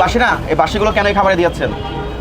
বাসি না, এই বাসিগুলো কেন এই খাবারে দিয়েছেন?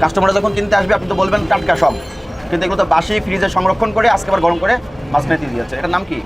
কাস্টমাররা যখন কিনতে আসবে, আপনি তো বলবেন টাটকা সব। কিন্তু এগুলো তো বাসি ফ্রিজে সংরক্ষণ করে, আজকে আবার গরম করে মাঝখানে দিয়ে দিয়েছে। এটার নাম কি?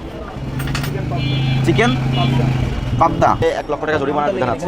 চিকেন পাবদা। এক লক্ষ টাকা জরিমানার বিধান আছে।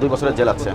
দুই বছরের জেল আছে।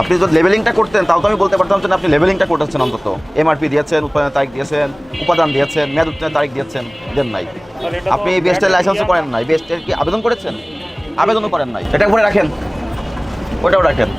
আপনি যদি লেভেলিংটা করতেন, তাও তো আমি বলতে পারতাম যে আপনি লেভেলিংটা করতেছেন অন্তত। এমআরপি দিয়েছেন, উৎপাদনের তারিখ দিয়েছেন, উপাদান দিয়েছেন, মেয়াদ উত্তীর্ণের তারিখ দিয়েছেন, দেন নাই। আপনি বেস্টের লাইসেন্সও করেন নাই। বেস্টের কি আবেদন করেছেন? আবেদনও করেন নাই। এটা উপরে রাখেন। ওটাও রাখেন।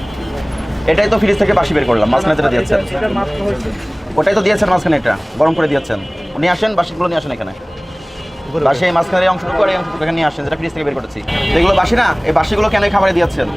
এটাই তো ফ্রিজ থেকে বাসি বের করলাম মাঝখানে যেটা দিয়েছেন। ওটাই তো দিয়েছেন মাঝখানে এটা গরম করে দিয়েছেন। নিয়ে আসেন বাসিগুলো নিয়ে আসেন এখানে। বাসি এই মাঝখানে অংশটুকু আর এই অংশটুকু এখানে নিয়ে আসেন যেটা ফ্রিজ থেকে বের করেছি। তো এগুলো বাসি না এই বাসিগুলো কেন খাবারে দিয়েছেন?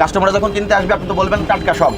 কাস্টমাররা যখন কিনতে আসবে আপনি তো বলবেন টাটকা সব।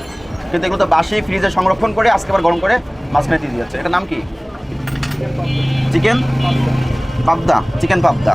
কিন্তু এগুলো তো বাসি ফ্রিজে সংরক্ষণ করে আজকে আবার গরম করে মাঝখানে দিয়ে দিয়েছে। এটার নাম কি? চিকেন পাবদা চিকেন পাবদা।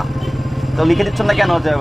তো লিখে দিচ্ছেন না কেন যে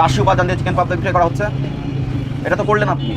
বাসি উপাদান দিয়ে চিকেন পাবদা বিক্রয় করা হচ্ছে? এটা তো করলেন আপনি।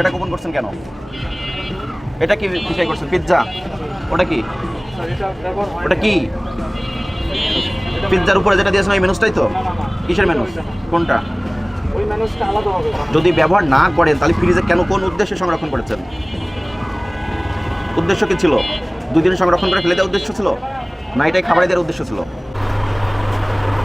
এটা গোপন করছেন কেন? এটা কি বিক্রয় করছেন? পিৎজা? ওটা কি? ওটা কি? পিৎজার উপরে যেটা দিয়েছেন ওই মেনুসটাই তো? কিসের মেনুস? কোনটা? যদি ব্যবহার না করেন তাহলে ফ্রিজে কেন কোন উদ্দেশ্যে সংরক্ষণ করেছেন? উদ্দেশ্য কি ছিল? দুই দিন সংরক্ষণ করে ফেলে দেওয়ার উদ্দেশ্য ছিল? না এটাই খাবারে দেওয়ার উদ্দেশ্য ছিল?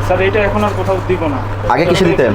স্যার এটা এখন আর কোথাও দিব না। আগে কিসে দিতেন?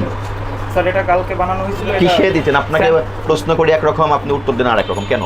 স্যার এটা কালকে বানানো হয়েছিল কিসে দিতেন? আপনাকে প্রশ্ন করি একরকম আপনি উত্তর দেন আর একরকম কেন?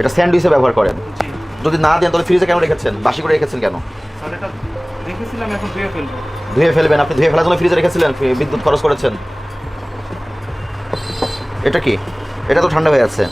এটা স্যান্ডউইচে ব্যবহার করেন। যদি না দেন তাহলে ফ্রিজে কেন রেখেছেন? বাসি করে রেখেছেন কেন? স্যার এটা দেখেছিলাম এখন ধুয়ে ফেলব। ধুয়ে ফেলবেন আপনি ধুয়ে ফেলার জন্য ফ্রিজে রেখেছিলেন বিদ্যুৎ খরচ করেছেন। এটা কি? এটা তো ঠান্ডা হয়ে আছে।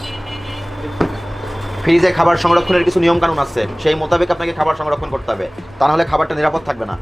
ফ্রিজে খাবার সংরক্ষণের কিছু নিয়ম কানুন আছে। সেই মোতাবেক আপনাকে খাবার সংরক্ষণ করতে হবে। তা নাহলে খাবারটা নিরাপদ থাকবে না।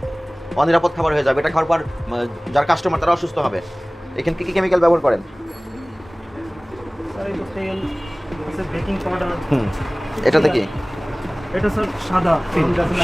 অনিরাপদ খাবার হয়ে যাবে। এটা খাওয়ার পর যার কাস্টমার তারা অসুস্থ হবে। এখানে কি কি কেমিক্যাল ব্যবহার করেন। স্যার এই তো তেল আছে বেকিং পাউডার হুম এটাতে কি? এটা স্যার সাদা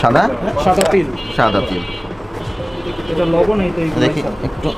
সাদা? সাদা তিল। সাদা তিল। এটা লবণ এই তো দেখি একটু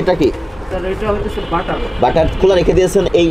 এটা কি? স্যার এটা হচ্ছে বাটার। বাটার খোলা রেখে দিয়েছেন এই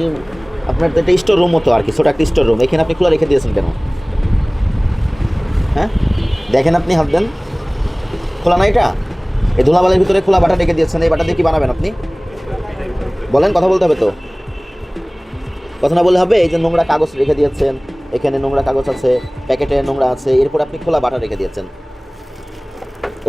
আপনার তো স্টোর রুম মতো আর কি ছোট একটা স্টোর রুম এখানে আপনি খোলা রেখে দিয়েছেন কেন? হ্যাঁ? দেখেন আপনি হাত দেন। খোলা না এটা? এই ধুলাবালের ভিতরে খোলা বাটা রেখে দিয়েছেন এই বাটা দিয়ে কি বানাবেন আপনি? বলেন, কথা বলতে হবে তো। কথা না বলে হবে, এই যে নোংরা কাগজ রেখে দিয়েছেন, এখানে নোংরা কাগজ আছে, প্যাকেটে নোংরা আছে, এরপর আপনি খোলা বাটা রেখে দিয়েছেন।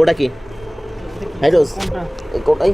ওটা কি? হাইডোস? কোটাই?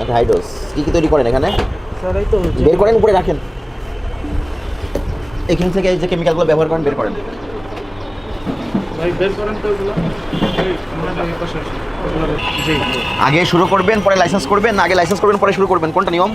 না কি কী তৈরি করেন এখানে? বের করেন, উপরে রাখেন। এখান থেকে এই যে কেমিক্যালগুলো ব্যবহার করেন, বের করেন। ভাই, বের করেন তো ওগুলো আগে শুরু করবেন পরে লাইসেন্স করবেন আগে লাইসেন্স করবেন পরে শুরু করবেন। কোনটা নিয়ম?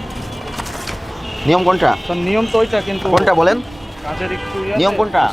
নিয়ম কোনটা? নিয়ম তো ওইটা কিন্তু কোনটা বলেন? কাজের একটু ইয়ে নিয়ম কোনটা?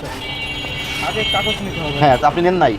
আগে কাগজ নিতে হবে। হ্যাঁ তা আপনি নেন নাই।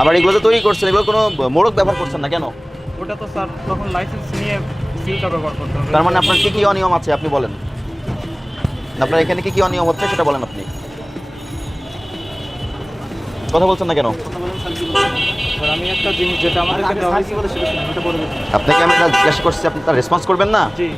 আবার এগুলো তো তৈরি করছেন এগুলো কোনো মোড়ক ব্যবহার করছেন না কেন? ওটা তো স্যার তখন লাইসেন্স নিয়ে সিলটা ব্যবহার করতে হবে। তার মানে আপনার কী কী অনিয়ম আছে আপনি বলেন। আপনার এখানে কী কী অনিয়ম হচ্ছে সেটা বলেন আপনি। কথা বলছেন না কেন? আমি একটা জিনিস যেটা বলে দিচ্ছি। আপনাকে আমি একটা জিজ্ঞাসা করছি আপনি তার রেসপন্স করবেন না? জি।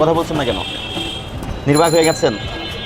কথা বলছেন না কেন? নির্বাক হয়ে গেছেন।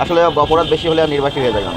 আসলে অপরাধ বেশি হলে আর নির্বাকী হয়ে যায় না।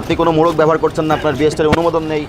আপনি কোনো মোড়ক ব্যবহার করছেন না আপনার বিএসটির অনুমোদন নেই।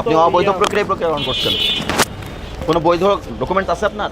আপনি অবৈধ প্রক্রিয়ায় প্রক্রিয়াকরণ করছেন। কোনো বৈধ ডকুমেন্ট আছে আপনার?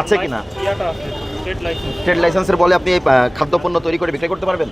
আছে কিনা? ইয়াটা আছে স্টেট লাইসেন্স ট্রেড লাইসেন্সের বলে আপনি খাদ্যপণ্য তৈরি করে বিক্রি করতে পারবেন?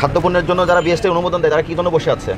খাদ্যপণ্যের জন্য যারা বিএসটি অনুমোদন দেয় তারা কি জন্য বসে আছে?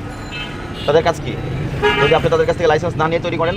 তাদের কাজ কি? যদি আপনি তাদের কাছ থেকে লাইসেন্স না নিয়ে তৈরি করেন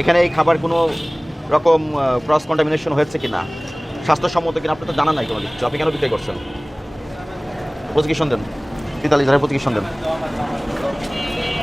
এখানে এই খাবার কোনো রকম ক্রস কন্টামিনেশন হয়েছে কি না স্বাস্থ্যসম্মত কিনা? আপনি তো জানা নাই কোনো কিছু। আপনি কেন বিক্রি করছেন? প্রসিকিউশন দেন। তেতাল্লিশ হাজার প্রসিকিউশন দেন।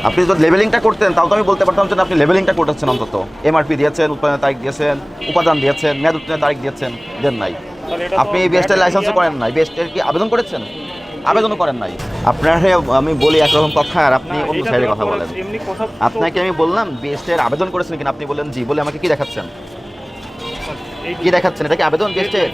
আপনি যদি লেভেলিংটা করতেন তাও তো আমি বলতে পারতাম যে আপনি লেভেলিংটা করতেছেন অন্তত। এমআরপি দিয়েছেন উৎপাদনের তারিখ দিয়েছেন উপাদান দিয়েছেন মেয়াদ উত্তীর্ণের তারিখ দিয়েছেন দেন নাই। আপনি বেস্টের লাইসেন্সও করেন নাই। বেস্টের কি আবেদন করেছেন? আবেদনও করেন নাই। আপনার হয়ে আমি বলি একরকম কথা আর আপনি অন্য সাইডে কথা বলেন। আপনাকে আমি বললাম বেস্টের আবেদন করেছেন কিনা আপনি বললেন জি বলে আমাকে কি দেখাচ্ছেন? কি দেখাচ্ছেন? এটা কি আবেদন বেস্টের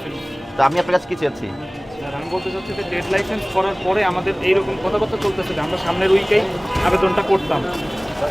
তা আমি আপনার কাছে কি চেয়েছি? স্যার আমি বলতে চাচ্ছি যে ডেট লাইসেন্স করার পরে আমাদের এইরকম কথাবার্তা চলতেছে আমরা সামনের উইকেই আবেদনটা করতাম।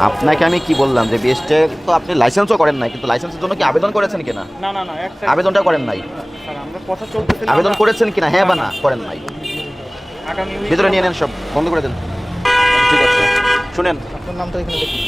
আপনাকে আমি কি বললাম যে বেস্টের তো আপনি লাইসেন্সও করেন নাই কিন্তু লাইসেন্সের জন্য কি আবেদন করেছেন কিনা? না না না আবেদনটা করেন নাই। স্যার আমরা কথা চলতেছে আবেদন করেছেন কিনা? হ্যাঁ বা না করেন নাই। ভিতরে নিয়ে নেন সব বন্ধ করে দেন। ঠিক আছে শুনেন। আপনার নামটা এখানে দেখুন।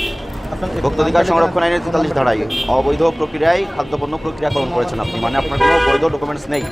ভোক্তা অধিকার সংরক্ষণ আইনের তেতাল্লিশ ধারায় অবৈধ প্রক্রিয়ায় খাদ্যপণ্য প্রক্রিয়াকরণ করেছেন আপনি। মানে আপনার কোনো বৈধ ডকুমেন্টস নেই।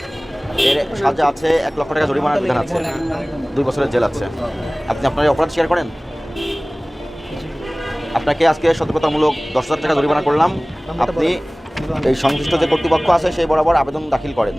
এর সাজা আছে এক লক্ষ টাকা জরিমানার বিধান আছে। দুই বছরের জেল আছে। আপনি আপনার এই অপরাধ স্বীকার করেন? আপনাকে আজকে সতর্কতামূলক দশ হাজার টাকা জরিমানা করলাম। আপনি এই সংশ্লিষ্ট যে কর্তৃপক্ষ আছে সেই বরাবর আবেদন দাখিল করেন।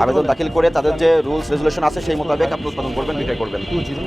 আবেদন দাখিল করে তাদের যে রুলস রেজুলেশন আছে সেই মোতাবেক আপনি উৎপাদন করবেন বিক্রয় করবেন।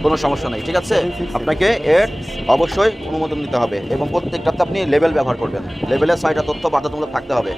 কোনো সমস্যা নেই ঠিক আছে? আপনাকে এর অবশ্যই অনুমোদন নিতে হবে এবং প্রত্যেকটাতে আপনি লেভেল ব্যবহার করবেন। লেভেলে ছয়টা তথ্য বাধ্যতামূলক থাকতে হবে।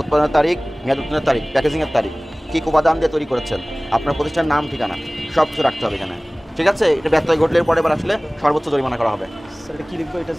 উৎপাদনের তারিখ মেয়াদ উত্তীর্ণের তারিখ প্যাকেজিংয়ের তারিখ কী উপাদান দিয়ে তৈরি করেছেন আপনার প্রতিষ্ঠানের নাম ঠিকানা সব কিছু রাখতে হবে এখানে। ঠিক আছে? এটা ব্যত্যয় ঘটলে পরে এবার আসলে সর্বোচ্চ জরিমানা করা হবে।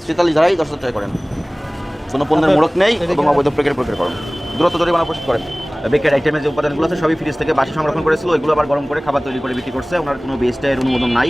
তেতাল্লিশ ধারাই দশ হাজার টাকা করেন। কোনো পণ্যের মোড়ক নেই এবং অবৈধ প্রক্রিয়া প্রক্রিয়া করেন। দ্রুত জরিমানা প্রস্তুত করেন। বেকের আইটেমের যে উপাদানগুলো আছে, সবই ফ্রিজ থেকে বাসি সংরক্ষণ করেছিল। ওইগুলো আবার গরম করে খাবার তৈরি করে বিক্রি করছে। ওনার কোনো বেস্টের অনুমোদন নাই।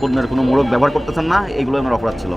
পণ্যের কোনো মোড়ক ব্যবহার করতেছেন না। এগুলো ওনার অপরাধ ছিল।